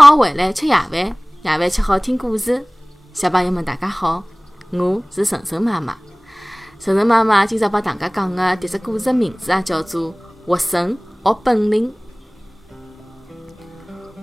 好回来吃夜饭，夜饭吃好听故事。小朋友们，大家好，我是晨晨妈妈。晨晨妈妈今朝帮大家讲的迭只故事名字啊，叫做《活神学本领》。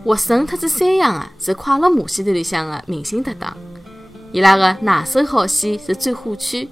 活神特子山羊啊，是快乐马戏团里向的明星搭档。伊拉个拿手好戏是最火圈，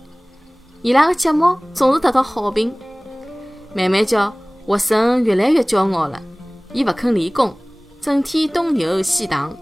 伊拉个节目总是得到好评。慢慢叫，活神越来越骄傲了，伊勿肯练功。整天东游西荡，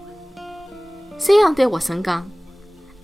山羊对活神讲：“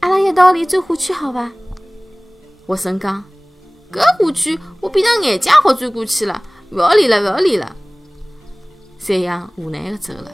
阿拉一道练转火圈好伐？”活神讲：“搿火圈我闭上眼睛好转过去了，勿要练了，勿要练了。”山羊无奈地走了。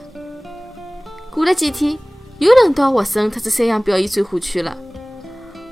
过了几天，又轮到活神特子山羊表演转火圈了。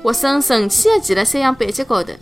活神神气地骑辣山羊背脊高头，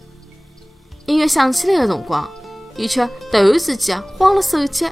音乐响起来的辰光，伊却突然之间慌了手脚。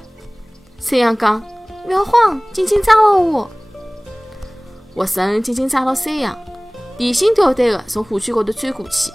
山羊讲。不要慌，紧紧抓牢我！活神紧紧抓牢山羊，提心吊胆地从火圈高头钻过去。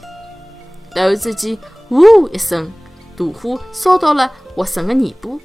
突然之间，呜一声，大火烧到了活神的尾巴，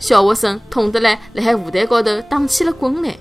小活神痛得来，辣海舞台高头打起了滚来。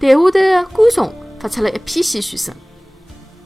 台下头的观众发出了一片唏嘘声。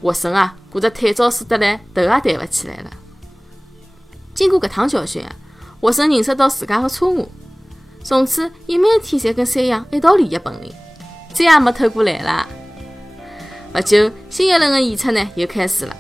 活神啊，觉着腿早输得来，头也抬勿起来了。经过搿趟教训啊，活神认识到自家的错误。从此，伊每天侪跟山羊一道练习本领，再也没偷过懒了。不久，新一轮的演出呢又开始了。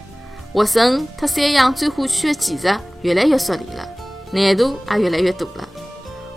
活神和山羊转火圈的技术越来越熟练了，难度也越来越大了。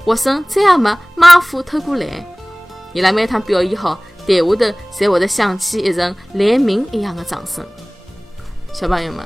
活神再也没马虎偷过懒。伊拉每趟表演好，台下头侪会得响起一阵雷鸣一样的掌声。小朋友们，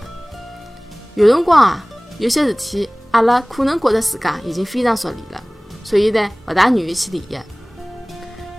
有辰光啊，有些事体阿拉可能觉着自家已经非常熟练了。所以呢，勿大愿意去练习。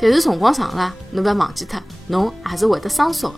但是辰光长了，侬勿要忘记脱，侬也是会得生疏的。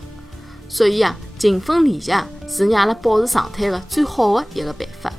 所以啊，勤奋练习是让阿拉保持状态的最好的一个办法。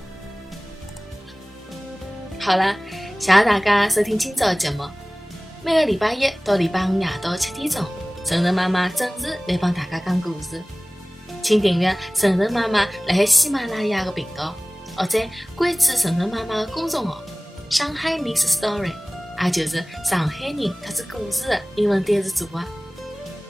好了，谢谢大家收听今朝的节目。每个礼拜一到礼拜五夜到七点钟，晨晨妈妈准时来帮大家讲故事。请订阅晨晨妈妈辣海喜马拉雅的频道，或者关注晨晨妈妈的公众号。上海 Miss Story，也就是上海人特子故事的英文单词组合。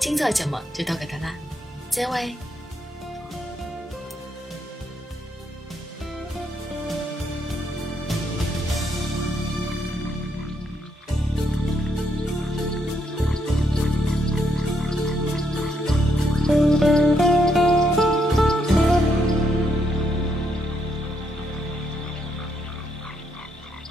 今朝节目就到搿搭啦，再会。